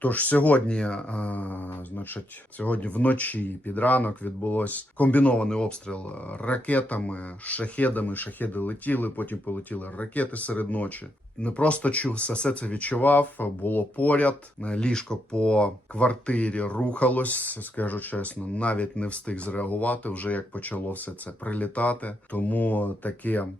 Тож сьогодні, а, значить, сьогодні вночі під ранок відбулось комбінований обстріл ракетами, шахедами. Шахеди летіли, потім полетіли ракети серед ночі. Не просто чув все, це відчував. Було поряд. Ліжко по квартирі рухалось. Скажу чесно, навіть не встиг зреагувати вже як почало все це прилітати. Тому таке,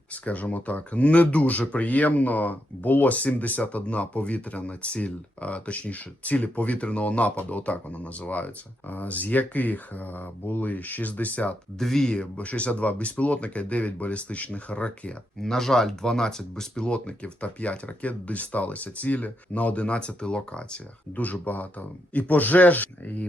скажімо так, не дуже приємно. Було 71 повітряна ціль, точніше, цілі повітряного нападу, отак воно називається, з яких були 62, 62 безпілотника і 9 балістичних ракет. На жаль, 12 безпілотників та 5 ракет дісталися цілі на 11 локаціях. Дуже багато і пожеж, і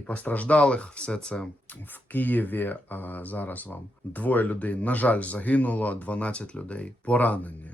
постраждалих. Все це в Києві. А зараз вам двоє людей, на жаль, загинуло, 12 людей поранені.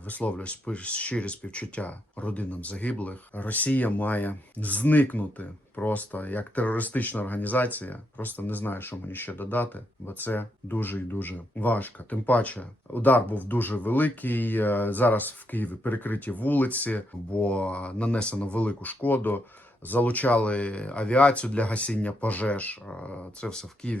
Висловлюю щирі співчуття родинам загиблих. Росія має зникнути просто як терористична організація. Просто не знаю, що мені ще додати, бо це дуже і дуже важко. Тим паче, удар був дуже великий. Е, Зараз в Києві перекриті вулиці, бо нанесено велику шкоду. Залучали авіацію для гасіння пожеж. Е, Це все в Києві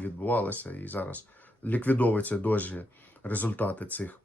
відбувалося і зараз ліквідовуються досі результати цих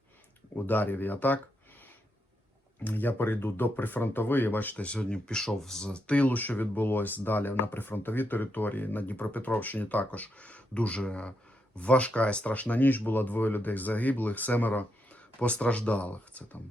ударів і атак. Я перейду до прифронтової. Бачите, сьогодні пішов з тилу, що відбулось. Далі на прифронтовій території. На Дніпропетровщині також дуже важка і страшна ніч була. Двоє людей загиблих, семеро постраждалих. Це там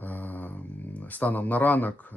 е, станом на ранок. Е,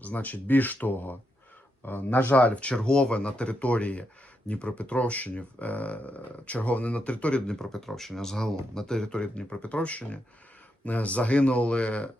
значить, більш того, е, на жаль, в чергове на території Дніпропетровщини, е, чергове не на території Дніпропетровщини, а загалом на території Дніпропетровщини загинули е,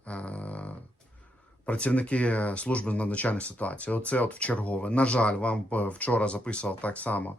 працівники служби надзвичайних ситуацій. Оце от в чергове. На жаль, вам е, вчора записував так само,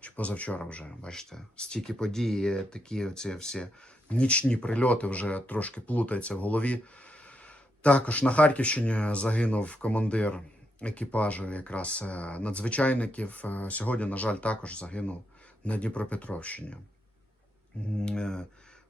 чи позавчора вже, бачите, стільки подій, такі оці всі нічні прильоти вже трошки плутаються в голові. Також на Харківщині загинув командир екіпажу якраз е, надзвичайників. Е, Сьогодні, на жаль, також загинув на Дніпропетровщині.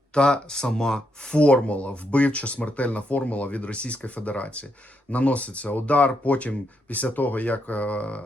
Е, Та сама формула, вбивча смертельна формула від Російської Федерації. Наноситься удар, потім, після того, як е,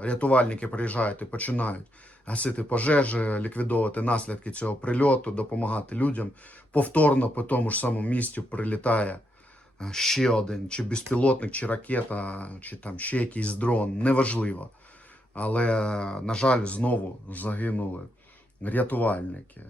рятувальники приїжджають і починають гасити пожежі, ліквідовувати наслідки цього прильоту, допомагати людям, повторно по тому ж самому місцю прилітає е, ще один, чи безпілотник, чи ракета, чи там ще якийсь дрон, неважливо. Але, на жаль, знову загинули рятувальники.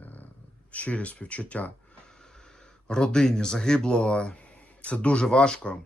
Щирі співчуття родині загиблого. Це дуже важко.